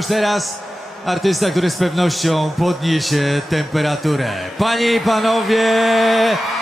już teraz artysta, który z pewnością podniesie temperaturę. Panie i panowie,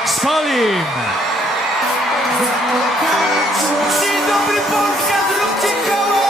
Smolim! Dzień dobry Polska, zróbcie koło!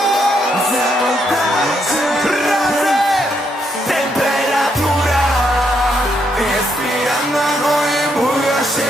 Temperatura jest się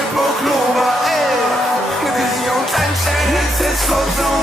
Gdy schodzą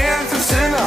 Dziewczyna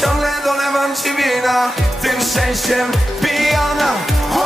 Ciągle dolewam ci wina. Tym szczęściem pijana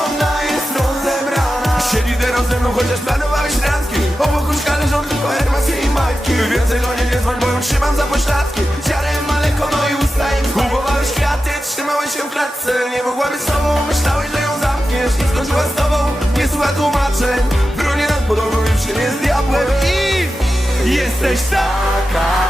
Ona jest rozebrana. Siedzi teraz ze mną, chociaż planowałeś randki. Obok łóżka leżą tylko hermasy i majtki. Więcej do niej nie dzwoń, bo ją trzymam za pośladki. Ciarem maleko, no i usta im Kupowałeś kwiaty, trzymałeś się w klatce Nie mogłaby z tobą, myślałeś, że ją zamkniesz I skończyła z tobą, nie słucha tłumaczeń. Brunie nad podłogą i czym jest diabłem I jesteś taka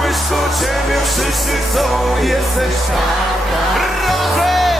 Błyszczu ciebie wszyscy chcą Jesteś taka Razem!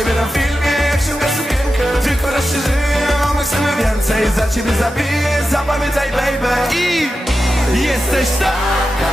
Ciebie na filmie, jak ściąga sukienkę. Tylko raz się żyje, a my chcemy więcej. Za ciebie zabiję, zapamiętaj baby. I jesteś taka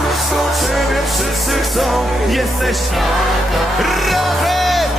Blisko ciebie wszyscy chcą. Jesteś taka Razem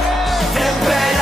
Temperatura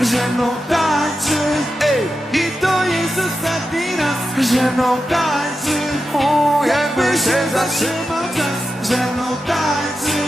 Ze mną tańczy Ej, i to jest ostatni raz Ze mną tańczy U, jakby się zatrzymał czas Ze mną tańczy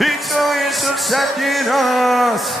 i to jest ostatni raz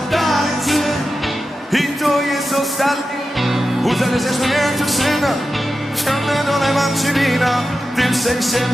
tańczy i to jest ostatni. Uzależniasz mnie dziewczyna Ciągle dolewam ci wina. Tym szczęściem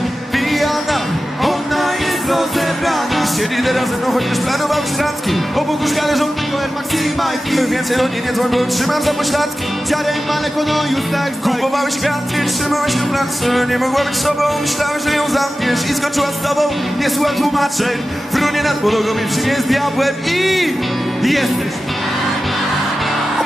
teraz ze mną, chociaż planował randki Obok łóżka leżą tylko Air Maxi i majtki Więcej do niej nie dzwoń, bo trzymam za pośladki. Ciarem maleko, no już tak Kupowałeś kwiaty, trzymałeś w pracy. Nie mogła być sobą, myślałeś, że ją zamkniesz I skończyła z tobą, nie słucha tłumaczeń. Frunie nad podłogą i przy z diabłem I jesteś.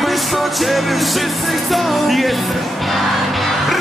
Myśl o ciebie wszyscy chcą. Jesteś.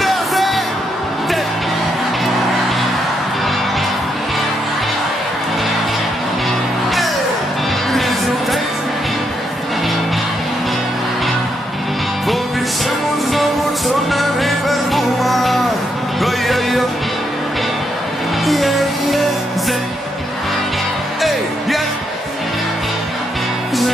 Razem